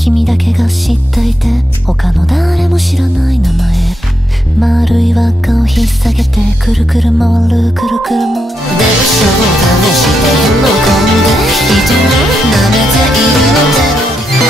君だけが知っていて他の誰も知らない名前。丸い輪っかを引っ提げてくるくる回るくるくる。回る電車を試して喜んで人を舐めているので。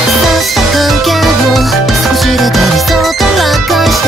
さした関係を少しで足りそうと落下して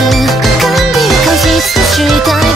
管理を過失したい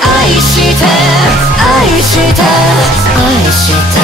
愛して愛して愛して愛して。